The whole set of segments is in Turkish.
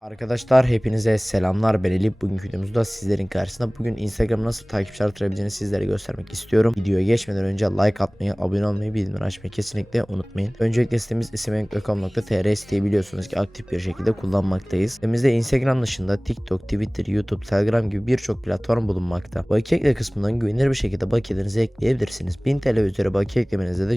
Arkadaşlar hepinize selamlar ben Elif. Bugünkü videomuzda sizlerin karşısında bugün Instagram'ı nasıl takipçi artırabileceğini sizlere göstermek istiyorum. Videoya geçmeden önce like atmayı, abone olmayı, bildirimleri açmayı kesinlikle unutmayın. Öncelikle sitemiz isimyenk.com.tr siteyi biliyorsunuz ki aktif bir şekilde kullanmaktayız. Sitemizde Instagram dışında TikTok, Twitter, YouTube, Telegram gibi birçok platform bulunmakta. Bakiye ekle kısmından güvenilir bir şekilde bakiyelerinizi ekleyebilirsiniz. 1000 TL üzeri bakiye eklemenizde de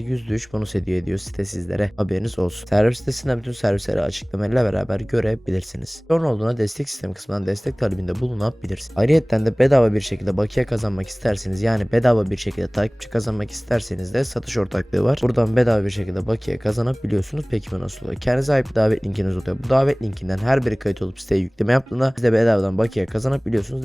%3 bonus hediye ediyor site sizlere. Haberiniz olsun. Servis sitesinden bütün servisleri açıklamalarıyla beraber görebilirsiniz. Sorun olduğuna destek sistemi kısmından destek talebinde bulunabilirsiniz. Ayrıca de bedava bir şekilde bakiye kazanmak isterseniz yani bedava bir şekilde takipçi kazanmak isterseniz de satış ortaklığı var. Buradan bedava bir şekilde bakiye kazanabiliyorsunuz. Peki bu nasıl oluyor? Kendinize ait bir davet linkiniz oluyor. Bu davet linkinden her biri kayıt olup siteye yükleme yaptığında siz de bedavadan bakiye kazanabiliyorsunuz.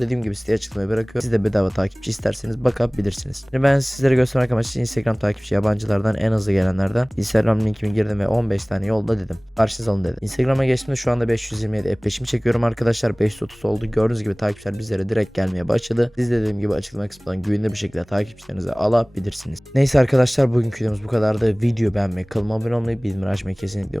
Dediğim gibi siteye açıklamayı bırakıyorum. Siz de bedava takipçi isterseniz bakabilirsiniz. Şimdi ben sizlere göstermek amaçlı Instagram takipçi yabancılardan en hızlı gelenlerden Instagram linkimi girdim ve 15 tane yolda dedim. Karşınıza alın dedim. Instagram'a geçtiğimde şu anda 527 F5'imi çekiyorum arkadaşlar. 530 oldu. Gördüğünüz gibi takipçiler bizlere direkt gelmeye başladı. Siz de dediğim gibi açıklama kısmından güvenilir bir şekilde takipçilerinizi alabilirsiniz. Neyse arkadaşlar bugünkü videomuz bu kadardı. Video beğenmeyi, kanalıma abone olmayı, bildirimleri açmayı kesinlikle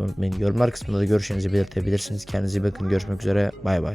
unutmayın. Yorumlar kısmında da görüşlerinizi belirtebilirsiniz. Kendinize iyi bakın. Görüşmek üzere. Bay bay.